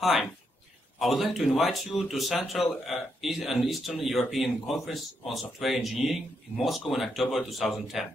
Hi, I would like to invite you to Central uh, and Eastern European Conference on Software Engineering in Moscow in October 2010.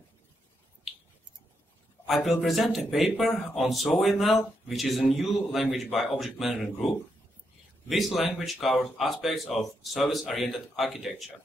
I will present a paper on SOAML, which is a new language by Object Management Group. This language covers aspects of service-oriented architecture.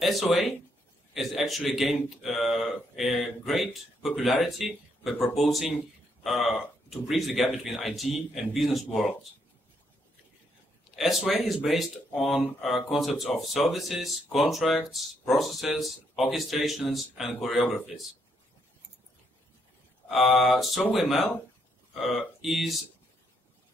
SOA has actually gained uh, a great popularity by proposing uh, to bridge the gap between IT and business worlds. SOA is based on uh, concepts of services, contracts, processes, orchestrations, and choreographies. Uh, SOAML uh, is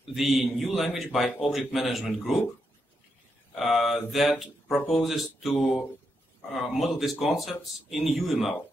the new language by Object Management Group uh, that proposes to uh, model these concepts in UML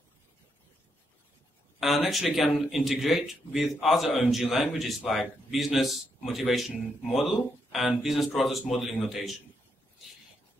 and actually can integrate with other OMG languages like business motivation model and business process modeling notation.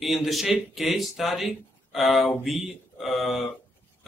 In the SHAPE case study, uh, we uh,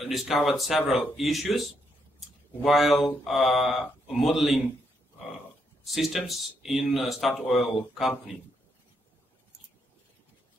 discovered several issues while uh, modeling uh, systems in a Statoil company.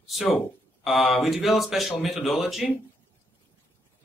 So, uh, we developed special methodology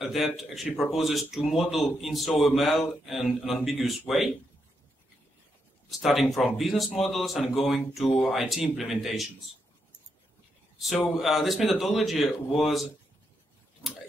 that actually proposes to model in SOAML in an ambiguous way, starting from business models and going to IT implementations. So uh, this methodology was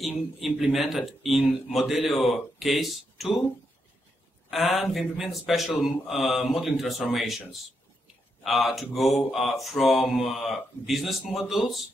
in, implemented in Modelio case 2 and we implemented special uh, modeling transformations uh, to go uh, from uh, business models uh,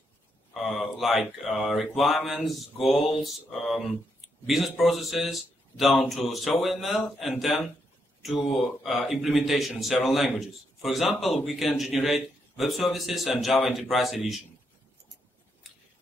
like uh, requirements, goals, um, business processes, down to SOAML, and then to uh, implementation in several languages. For example, we can generate web services and Java Enterprise Edition.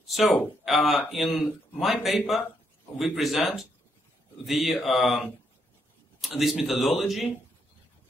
So, uh, in my paper, we present the um, this methodology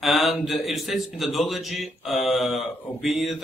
and illustrate this methodology uh, with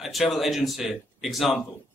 a travel agency example.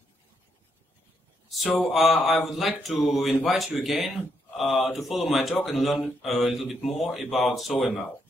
So uh, I would like to invite you again uh, to follow my talk and learn a little bit more about SOAML.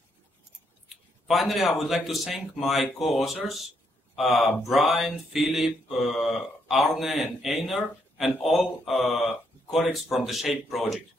Finally, I would like to thank my co-authors, uh, Brian, Philip, uh, Arne, and Einar, and all uh, colleagues from the SHAPE project.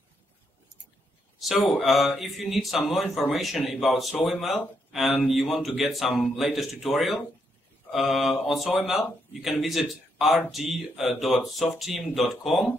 So, uh, if you need some more information about SOAML and you want to get some latest tutorial on SOAML, you can visit rd.softteam.com.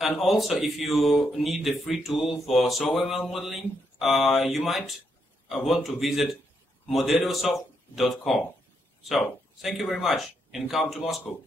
And also, if you need the free tool for SOAML modeling, uh, you might uh, want to visit modeliosoft.com. So, thank you very much and come to Moscow.